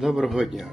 Доброго дня.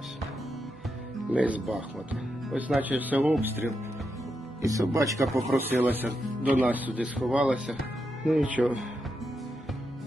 Ми з Бахмута. Ось почався обстріл. І собачка попросилася до нас сюди сховалася. Ну нічого.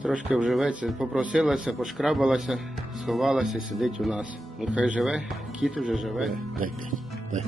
Трошки вживеться, попросилася, пошкрабалася, сховалася, сидить у нас. Ну хай живе, кіт уже живе. Е, дай дай, дай.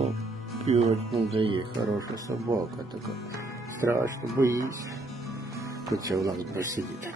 О, п'ять дає, хороша собака така. Страшно, боїться. Ну, Хоча у нас буде сидіти.